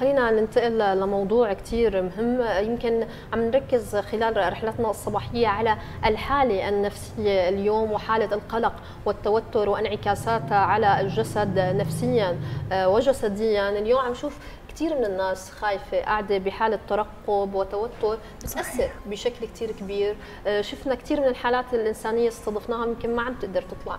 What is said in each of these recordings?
خلينا ننتقل لموضوع كثير مهم. يمكن عم نركز خلال رحلتنا الصباحية على الحالة النفسية اليوم وحالة القلق والتوتر وانعكاساتها على الجسد نفسيا وجسديا. اليوم عم نشوف كثير من الناس خايفة قاعدة بحالة ترقب وتوتر بتأثر بشكل كثير كبير. آه، شفنا كثير من الحالات الإنسانية استضفناها يمكن ما عم تقدر تطلع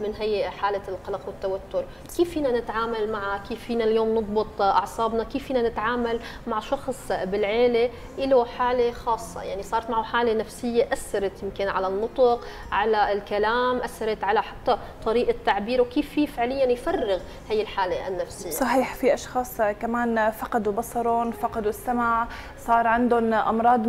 من هي حالة القلق والتوتر. كيف فينا نتعامل معها كيف فينا اليوم نضبط أعصابنا؟ كيف فينا نتعامل مع شخص بالعيلة له حالة خاصة؟ يعني صارت معه حالة نفسية أثرت يمكن على النطق على الكلام أثرت على حتى طريقة تعبيره. كيف في فعليا يفرغ هي الحالة النفسية؟ صحيح في أشخاص كمان فقدوا بصرهم فقدوا السمع صار عندهم أمراض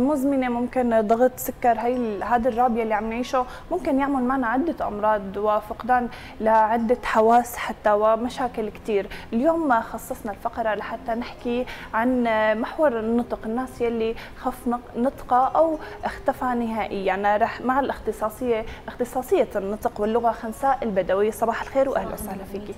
مزمنة ممكن ضغط سكر هي هذا الراب يلي عم نعيشه ممكن يعمل معنا عدة أمراض وفقدان لعدة حواس حتى ومشاكل كثير اليوم خصصنا الفقرة لحتى نحكي عن محور النطق الناس يلي خف نطقة أو اختفى نهائيا. رح مع الاختصاصيه اختصاصية النطق واللغة خنساء البدوي. صباح الخير واهلا وسهلا فيكي.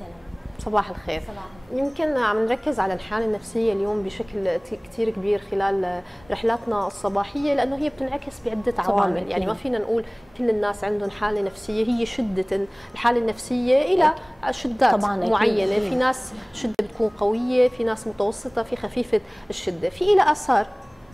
صباح الخير. صباح. يمكن عم نركز على الحالة النفسية اليوم بشكل كثير كبير خلال رحلاتنا الصباحية لأنه هي بتنعكس بعدة عوامل. يعني ما فينا نقول كل الناس عندهم حالة نفسية هي شدة الحالة النفسية إلى شدات طبعاً معينة. في ناس شدة بتكون قوية في ناس متوسطة في خفيفة الشدة. في لها آثار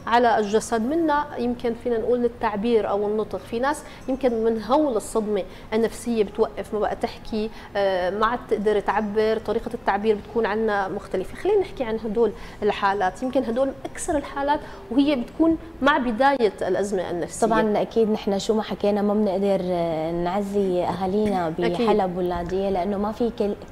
على الجسد منا يمكن فينا نقول التعبير أو النطق. في ناس يمكن من هول الصدمة النفسية بتوقف ما بقى تحكي آه، ما عاد تقدر تعبر طريقة التعبير بتكون عندنا مختلفة. خلينا نحكي عن هدول الحالات. يمكن هدول أكثر الحالات وهي بتكون مع بداية الأزمة النفسية. طبعا أكيد نحن شو ما حكينا ما بنقدر آه، نعزي أهالينا بحلب واللاذقيه لأنه ما في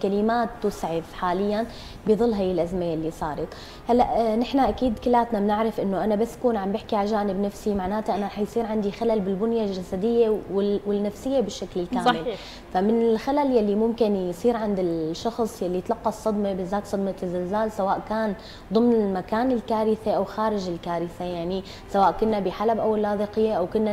كلمات تسعف حاليا بظل هي الأزمة اللي صارت. هلأ آه، نحن أكيد كلاتنا بنعرف إنه أنا بس كون عم بحكي على جانب نفسي معناتها أنا حيصير عندي خلل بالبنية الجسدية والنفسية بالشكل الكامل. صحيح. فمن الخلل يلي ممكن يصير عند الشخص يلي تلقى الصدمة بالذات صدمة الزلزال سواء كان ضمن المكان الكارثة أو خارج الكارثة. يعني سواء كنا بحلب أو اللاذقية أو كنا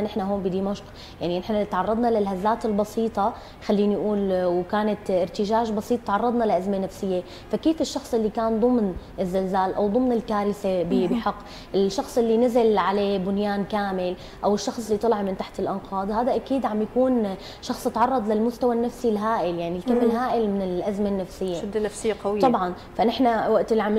نحن هون بدمشق. يعني نحن تعرضنا للهزات البسيطة خليني أقول وكانت ارتجاج بسيط تعرضنا لأزمة نفسية. فكيف الشخص اللي كان ضمن الزلزال أو ضمن الكارثة بحق؟ الشخص اللي نزل عليه بنيان كامل أو الشخص اللي طلع من تحت الأنقاض هذا أكيد عم يكون شخص تعرض للمستوى النفسي الهائل يعني الكم الهائل من الأزمة النفسية. شدة نفسية قوية. طبعا. فنحن وقت اللي عم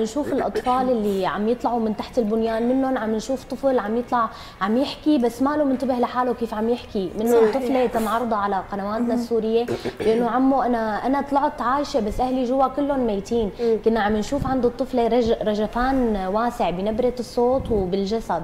نشوف الأطفال اللي عم يطلعوا من تحت البنيان منهم عم نشوف طفل عم يطلع عم يحكي بس ما له منتبه لحاله كيف عم يحكي. منه طفلة تم عرضها على قنواتنا السورية بانه عمو أنا أنا طلعت عايشة بس أهلي جوا كلهم ميتين. كنا عم نشوف عند الطفلة رج رجفان واسع بنبرة الصوت وبالجسد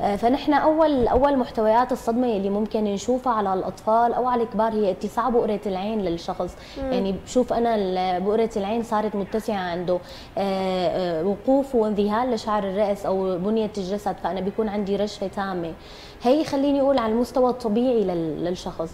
آه، فنحن أول أول محتويات الصدمة اللي ممكن نشوفها على الأطفال أو على الكبار هي اتساع بؤرة العين للشخص. مم. يعني بشوف أنا بؤرة العين صارت متسعة عنده. آه، آه، وقوف وانذهال لشعر الرأس أو بنية الجسد فأنا بيكون عندي رجفه تامة. هي خليني أقول على المستوى الطبيعي للشخص.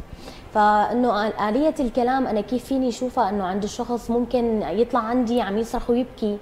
فإنه آلية الكلام أنا كيف فيني أشوفها؟ إنه عند الشخص ممكن يطلع عندي عم يصرخ ويبكي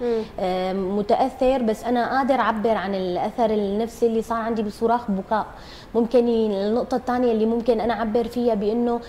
متأثر بس أنا قادر أعبر عن الأثر النفسي اللي صار عندي بصراخ بكاء. ممكن النقطة الثانية اللي ممكن أنا أعبر فيها بإنه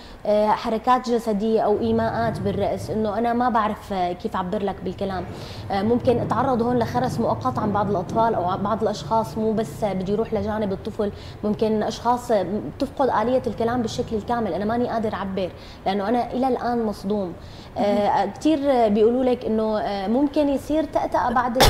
حركات جسدية أو إيماءات بالرأس إنه أنا ما بعرف كيف أعبر لك بالكلام. ممكن أتعرض هون لخرس مؤقت عن بعض الأطفال أو بعض الأشخاص مو بس بدي يروح لجانب الطفل. ممكن أشخاص تفقد آلية الكلام بالشكل الكامل. أنا ماني قادر اعبر لأنه أنا إلى الآن مصدوم. آه كثير بيقولوا لك إنه آه ممكن يصير تأتأة بعد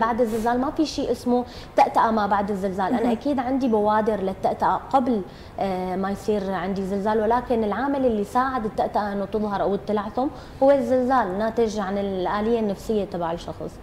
بعد الزلزال. ما في شيء اسمه تأتأة ما بعد الزلزال. أنا أكيد عندي بوادر للتأتأة قبل آه ما يصير عندي زلزال. ولكن العامل اللي ساعد التأتأة إنه تظهر أو التلعثم هو الزلزال ناتج عن الآلية النفسية تبع الشخص.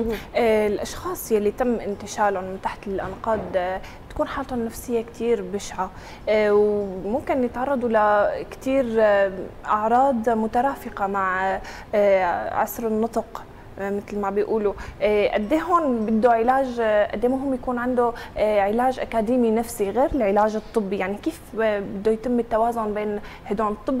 آه، الأشخاص يلي تم انتشالهم من تحت الأنقاض آه، بتكون حالتهم النفسية كثير بشعة. آه، وممكن يتعرضوا لكثير آه، أعراض مترافقة مع آه، عسر النطق. مثل ما بيقولوا. آه، قد إيه هون بده علاج آه، قد إيه مهم يكون عنده آه، علاج أكاديمي نفسي غير العلاج الطبي؟ يعني كيف بده يتم التوازن بين هدول الطب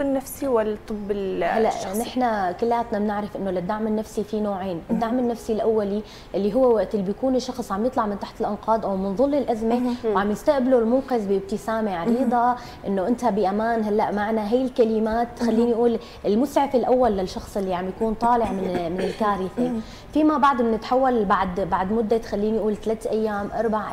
النفسي والطب هلا نحن كلياتنا بنعرف إنه للدعم النفسي في نوعين. الدعم النفسي الأولي اللي هو وقت اللي بيكون الشخص عم يطلع من تحت الأنقاض أو من ظل الأزمة وعم يستقبله المنقذ بابتسامة عريضة إنه أنت بأمان. هلا معنا هي الكلمات. خليني أقول المسعف الأول للشخص اللي عم يكون طالع من من الكارثة. الثانية فيما بعد بنتحول بعد بعد مدة خليني أقول ثلاث أيام أربع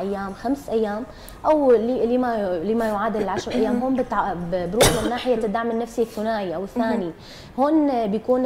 أيام خمس أيام أو لما لما يعادل العشر أيام هون بروح لناحيه الدعم النفسي الثنائي أو الثاني. هون بيكون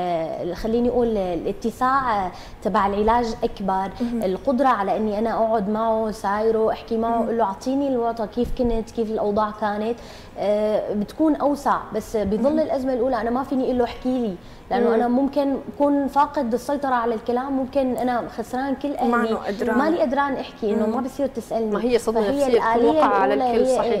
خليني أقول الاتساع تبع العلاج أكبر. القدرة على إني أنا أقعد معه سايره أحكي معه أقول له أعطيني الوضع كيف كنت كيف الأوضاع كانت. آه، بتكون أوسع بس بظل الأزمة الأولى أنا ما فيني أقول له احكي لي لأنه أنا ممكن أكون فاقد السيطرة على الكلام ممكن أنا خسران كل أهلي. مالي قدران أحكي إنه ما بصير تسألني. ما هي صدمة نفسية على الكل صحيح.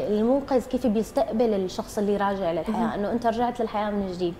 المنقذ كيف بيستقبل الشخص اللي راجع للحياة إنه أنت رجعت للحياة من جديد.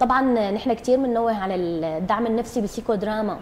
طبعا نحن كثير بننوه على الدعم النفسي بالسيكو دراما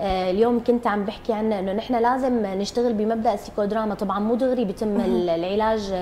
آه اليوم كنت عم بحكي عنه إنه نحن لازم نشتغل بمبدأ السيكو دراما طبعا مو دغري بيتم العلاج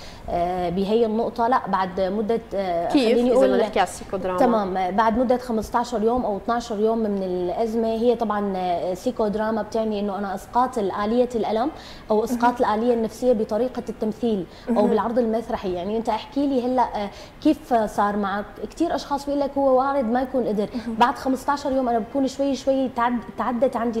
آه بهي النقطة لا بعد مدة آه كيف إذا بدنا نحكي على السيكو دراما تمام بعد مدة 15 يوم أو 12 يوم من الأزمة هي طبعا سيكو دراما بتعني إنه أنا إسقاط الآلية الألم أو إسقاط الآلية النفسية بطريقة التمثيل أو بالعرض المسرحي. يعني أنت احكي لي هلأ آه، كيف صار معك؟ كثير أشخاص بيقول لك هو وارد ما يكون قدر. بعد 15 يوم أنا بكون شوي شوي تعدت عندي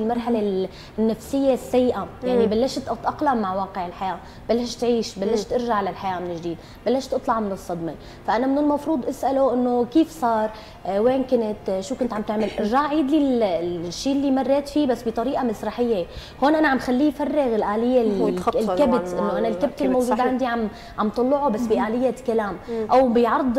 المرحلة النفسية السيئة. يعني بلشت أتأقلم مع واقع الحياة. بلشت تعيش بلشت أرجع للحياة من جديد. بلشت أطلع من الصدمة. فأنا من المفروض أسأله إنه كيف صار؟ آه، وين كنت؟ شو كنت عم تعمل؟ ارجع عيد لي الشيء اللي مريت فيه بس بطريقة مسرحية. هون أنا عم خليه يفرغ الآلية الكبت إنه أنا الكبت الموجود عندي عم عم طلعه بس بآلية كلام. أو بعرض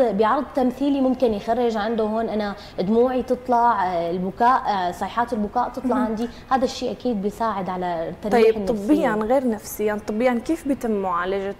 بعرض تمثيلي ممكن يخرج عنده هون أنا دموعي تطلع البكاء صيحات البكاء تطلع عندي. هذا الشيء أكيد بيساعد على التريح طيب طبيا غير نفسيا طبيا كيف بيتم معالجه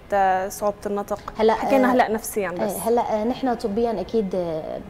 صعوبة النطق؟ هلا حكينا هلا نفسيا بس. هلا نحن طبيا أكيد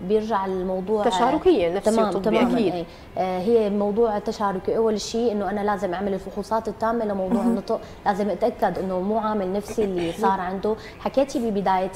بيرجع الموضوع تشاركيا نفسي تمام وطبي تمام أكيد. آه هي موضوع تشاركي أول شيء إنه أنا لازم أعمل الفحوصات التامة لموضوع النطق. لازم أتأكد إنه مو عامل نفسي اللي صار عنده. حكيتي ببداية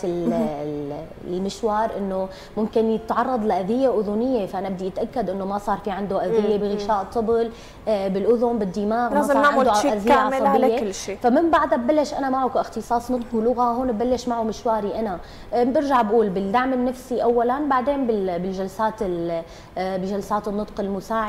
المشوار إنه ممكن يتعرض لأذية أذنية فأنا بدي أتأكد إنه ما صار في عنده أذية بغشاء الطبل آه بالأذن بالدماغ ما صار عنده أذية عصبية. كل شيء. فمن بعدها ببلش أنا معه كاختصاص نطق ولغة هون ببلش معه مشواري أنا. آه، برجع بقول بالدعم النفسي اولا بعدين بالجلسات آه، بجلسات النطق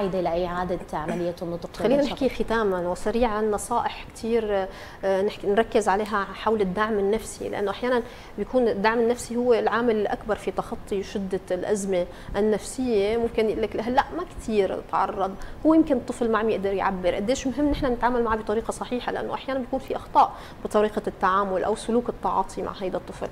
المساعده لاعاده عملية النطق خلينا نحكي ختاما وسريعا نصائح كثير آه، نحكي نركز عليها حول الدعم النفسي لأنه أحيانا بيكون الدعم النفسي هو العامل الأكبر في تخطي شدة الأزمة النفسية. ممكن يقول لك هلا ما كثير تعرض هو يمكن الطفل ما عم يقدر يعبر. قديش مهم نحن نتعامل معه بطريقة صحيحة؟ لأنه أحيانا بيكون في أخطاء بطريقة التعامل أو سلوك التعاطي مع هذا الطفل.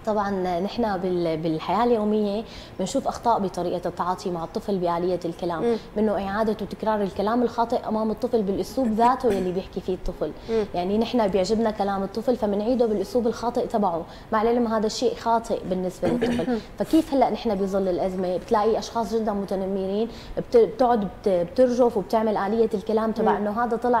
طبعا نحن بالحياة اليومية بنشوف أخطاء بطريقة التعاطي مع الطفل بآلية الكلام. منه إعادة وتكرار الكلام الخاطئ أمام الطفل بالأسلوب ذاته يلي بيحكي فيه الطفل. يعني نحن بيعجبنا كلام الطفل فبنعيده بالأسلوب الخاطئ تبعه. مع العلم هذا الشيء خاطئ بالنسبة للطفل. فكيف هلأ نحن بظل الأزمة؟ بتلاقي أشخاص جدا متنمرين بتقعد بترجف وبتعمل آلية الكلام تبع إنه هذا طلع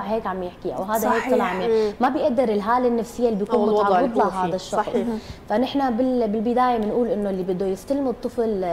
هيك عم يحكي أو هذا هيك طلع عم يحكي. ما بيقدر الحالة النفسية اللي بيكون متعرض لها هذا الشخص صحيح. فنحن بالبداية بنقول إنه اللي بده يستلم الطفل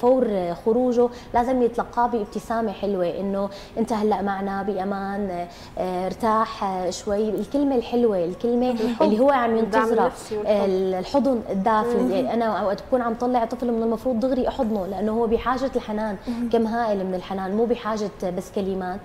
فور خروجه لازم يتلقاه بابتسامة حلوة إنه أنت هلأ معنا بأمان آه، ارتاح آه، شوي. الكلمة الحلوة الكلمة الحب. اللي هو عم ينتظرها الحضن الدافي يعني أنا اوقات بكون عم طلع طفل من المفروض دغري أحضنه لأنه هو بحاجة الحنان. كم هائل من الحنان مو بحاجة بس كلمات.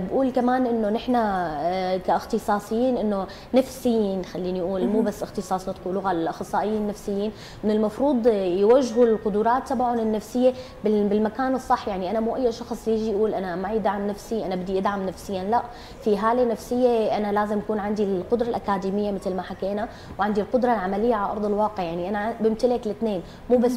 بقول كمان إنه نحن أه كأختصاصيين إنه نفسيين خليني أقول مو بس اختصاص نطق ولغه الأخصائيين النفسيين من المفروض يوجهوا القدرات تبعهم النفسية بالمكان الصح. يعني أنا مو أي شخص يجي يقول أنا معي دعم نفسي أنا بدي أدعم نفسيا. لا في حالة نفسية أنا لازم يكون عندي القدرة الأكاديمية مثل ما حكينا وعندي القدرة العملية على أرض الواقع. يعني أنا بمتلك الاثنين مو بس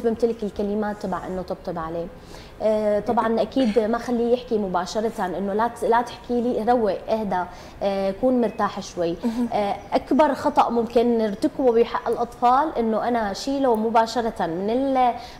بمتلك الكلمات تبع إنه طبطب عليه. آه، طبعا أكيد ما خليه يحكي مباشرة إنه لا لا تحكي لي روق اهدى آه، كون مرتاح شوي. آه، أكبر خطأ ممكن نرتكبه بحق الأطفال إنه أنا شيله مباشرة من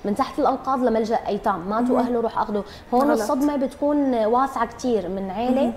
من تحت الأنقاض لملجأ أيتام. ماتوا أهله روح اخذه هون الصدمة بتكون واسعة كثير من عيلة. آه،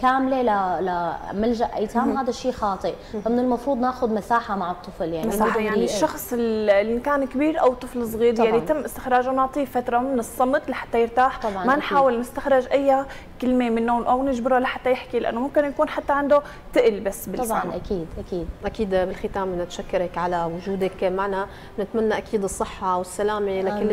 كاملة لملجا إيتام هذا الشيء خاطئ فمن المفروض ناخذ مساحة مع الطفل يعني مساحة يعني. الشخص اللي كان كبير أو طفل صغير طبعاً. يعني تم استخراجه نعطيه فترة من الصمت لحتى يرتاح طبعاً، ما أكيد. نحاول نستخرج أي كلمة منه أو نجبره لحتى يحكي لأنه ممكن يكون حتى عنده تقل بس بلسانه طبعا أكيد أكيد أكيد بالختام بدنا نتشكرك على وجودك معنا نتمنى أكيد الصحة والسلامة لكل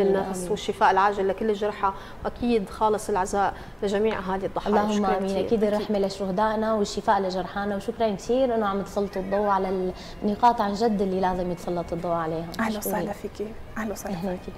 الناس. والشفاء العاجل لكل الجرحى وأكيد خالص العزاء لجميع اهالي الضحايا اللهم شكراً آمين كثير. أكيد الرحمه لشهدائنا والشفاء لجرحانا وشكرا كثير إنه عم تسلطوا الضوء على النقاط عن جد اللي لازم يتسلط الضوء عليها أهلا. وسهلا فيكي. أهلا وسهلا أهلا فيك